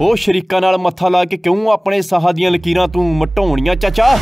ਉਹ ਸ਼ਰੀਕਾਂ ਨਾਲ ਮੱਥਾ ਲਾ ਕੇ ਕਿਉਂ ਆਪਣੇ ਸਾਹਾਂ ਦੀਆਂ ਲਕੀਰਾਂ ਤੂੰ ਮਟਾਉਣੀਆਂ ਚਾਚਾ?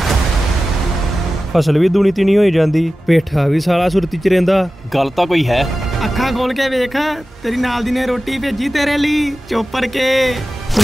ਫਸਲ ਵੀ ਦੂਣੀ ਤੀਣੀ ਹੋਈ ਜਾਂਦੀ ਪੇਠਾ ਵੀ ਸਾਲਾ ਸੁਰਤੀ ਚ ਰਹਿੰਦਾ। ਗੱਲ ਤਾਂ ਕੋਈ ਹੈ। ਅੱਖਾਂ ਖੋਲ ਕੇ ਵੇਖ ਤੇਰੀ ਨਾਲ ਦੀ ਨੇ ਰੋਟੀ ਭੇਜੀ ਤੇਰੇ ਲਈ ਚੋਪਰ ਕੇ।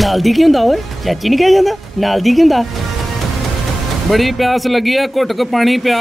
ਨਾਲ ਦੀ ਕੀ ਹੁੰਦਾ ਓਏ? ਚਾਚੀ ਨਹੀਂ ਕਿਹਾ ਜਾਂਦਾ? ਨਾਲ ਦੀ ਕੀ ਹੁੰਦਾ? ਬੜੀ ਪਿਆਸ ਲੱਗੀ ਆ ਘੁੱਟ ਕੇ ਪਾਣੀ ਪਿਆ।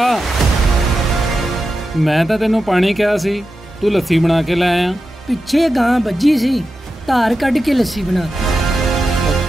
ਮੈਂ ਤਾਂ ਤੈਨੂੰ ਪਾਣੀ ਕਿਹਾ ਸੀ ਤੂੰ ਲੱਸੀ ਬਣਾ ਕੇ ਲੈ ਆਇਆ। ਪਿੱਛੇ ਗਾਂ ਵੱਜੀ ਸੀ ਧਾਰ ਕੱਢ ਕੇ ਲੱਸੀ ਬਣਾ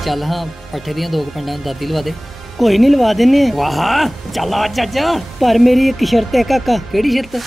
ਚੱਲ ਹਾਂ ਪੱਠੇ ਦੀਆਂ ਦੋ ਪਿੰਡਾਂ ਨੂੰ ਦਾਤੀ ਲਵਾ ਦੇ। ਕੋਈ ਨਹੀਂ ਲਵਾ ਦਿੰਨੇ। ਵਾਹ ਚੱਲ ਆ ਚਾਚਾ ਪਰ ਮੇਰੀ ਇੱਕ ਸ਼ਰਤ ਹੈ ਕਾਕਾ। ਕਿਹੜੀ ਸ਼ਰਤ?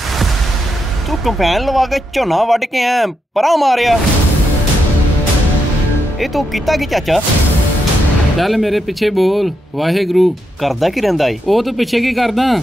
ਤੂੰ ਕੰਪੈਨ ਲਵਾ ਕੇ ਝੋਨਾ ਵੱਢ ਕੇ ਐ ਪਰਾਂ ਮਾਰਿਆ। ਇਹ ਤੂੰ ਕੀਤਾ ਕੀ ਚਾਚਾ? ਚੱਲ ਮੇਰੇ ਪਿੱਛੇ ਬੋਲ ਵਾਹਿਗੁਰੂ। ਕਰਦਾ ਕੀ ਰਹਿੰਦਾ ਏ? ਉਹ ਤੂੰ ਪਿੱਛੇ ਕੀ ਕਰਦਾ?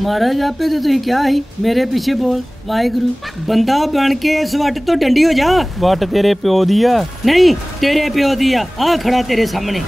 ਮਹਾਰਾਜ ਆਪੇ ਤੇ ਤੁਸੀਂ ਕਿਹਾ ਸੀ ਮੇਰੇ ਪਿੱਛੇ ਬੋਲ ਵਾਹਿਗੁਰੂ ਬੰਦਾ ਬਣ ਕੇ ਇਸ ਵੱਟ ਤੋਂ ਡੰਡੀ ਹੋ ਜਾ। ਵੱਟ ਤੇਰੇ ਪਿਓ ਦੀ ਆ। ਨਹੀਂ ਤੇਰੇ ਪਿਓ ਦੀ ਆ ਆ ਖੜਾ ਤੇਰੇ ਸਾਹਮਣੇ।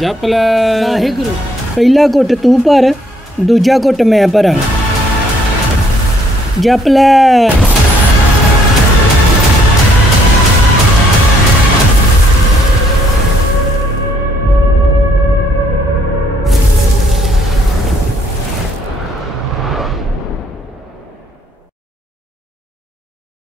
ਜਪ ਲੈ। ਵਾਹਿਗੁਰੂ ਪਹਿਲਾ ਘੁੱਟ ਤੂੰ ਭਰ ਦੂਜਾ ਘੁੱਟ ਮੈਂ ਭਰਾਂ। ਜਪ ਲੈ।